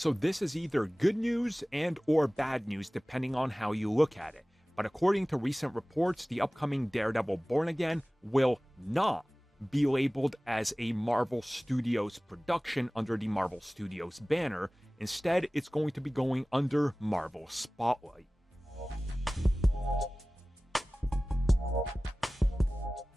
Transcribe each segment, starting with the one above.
So this is either good news and or bad news depending on how you look at it. But according to recent reports, the upcoming Daredevil Born Again will not be labeled as a Marvel Studios production under the Marvel Studios banner. Instead, it's going to be going under Marvel Spotlight.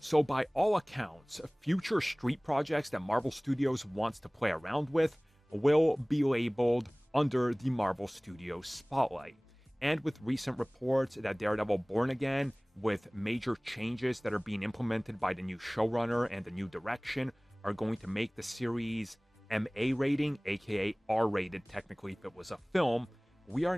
So, by all accounts, future street projects that Marvel Studios wants to play around with will be labeled under the Marvel Studios spotlight. And with recent reports that Daredevil Born Again, with major changes that are being implemented by the new showrunner and the new direction, are going to make the series MA rating, aka R rated technically if it was a film, we are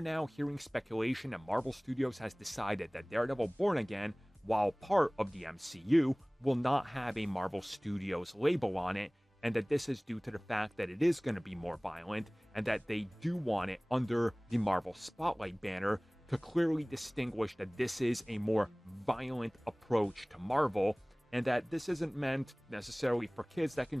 now hearing speculation that Marvel Studios has decided that Daredevil Born Again, while part of the MCU, will not have a Marvel Studios label on it and that this is due to the fact that it is going to be more violent and that they do want it under the Marvel Spotlight banner to clearly distinguish that this is a more violent approach to Marvel and that this isn't meant necessarily for kids that can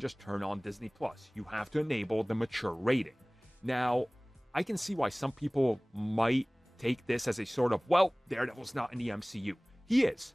just turn on Disney Plus. You have to enable the mature rating. Now, I can see why some people might take this as a sort of, well, Daredevil's not in the MCU. He is.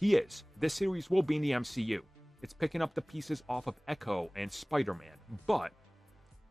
He is. This series will be in the MCU. It's picking up the pieces off of Echo and Spider Man, but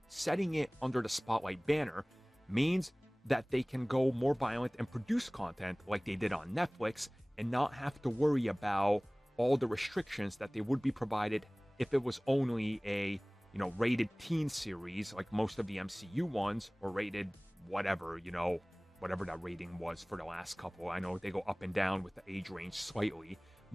setting it under the Spotlight banner means that they can go more violent and produce content like they did on Netflix and not have to worry about all the restrictions that they would be provided if it was only a you know rated teen series like most of the MCU ones or rated whatever you know whatever that rating was for the last couple. I know they go up and down with the age range slightly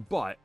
but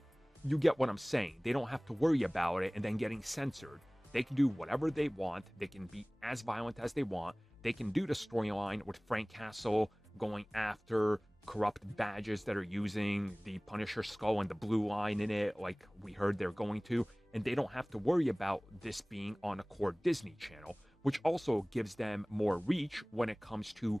you get what I'm saying. They don't have to worry about it and then getting censored. They can do whatever they want. They can be as violent as they want. They can do the storyline with Frank Castle going after corrupt badges that are using the Punisher skull and the blue line in it, like we heard they're going to. And they don't have to worry about this being on a core Disney channel, which also gives them more reach when it comes to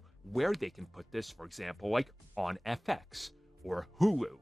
where they can put this, for example, like on FX or Hulu.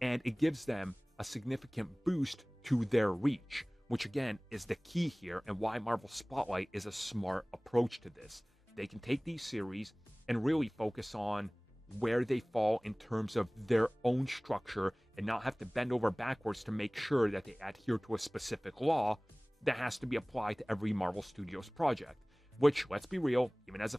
And it gives them a significant boost to their reach, which again is the key here and why Marvel Spotlight is a smart approach to this. They can take these series and really focus on where they fall in terms of their own structure and not have to bend over backwards to make sure that they adhere to a specific law that has to be applied to every Marvel Studios project. Which, let's be real, even as a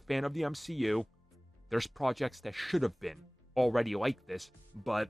fan of the MCU, there's projects that should have been already like this, but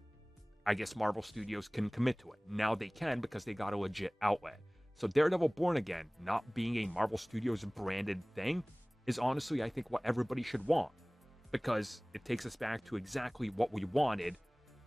I guess Marvel Studios can commit to it. Now they can because they got a legit outlet. So Daredevil Born Again, not being a Marvel Studios branded thing, is honestly, I think, what everybody should want. Because it takes us back to exactly what we wanted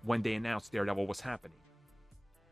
when they announced Daredevil was happening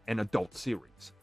an adult series.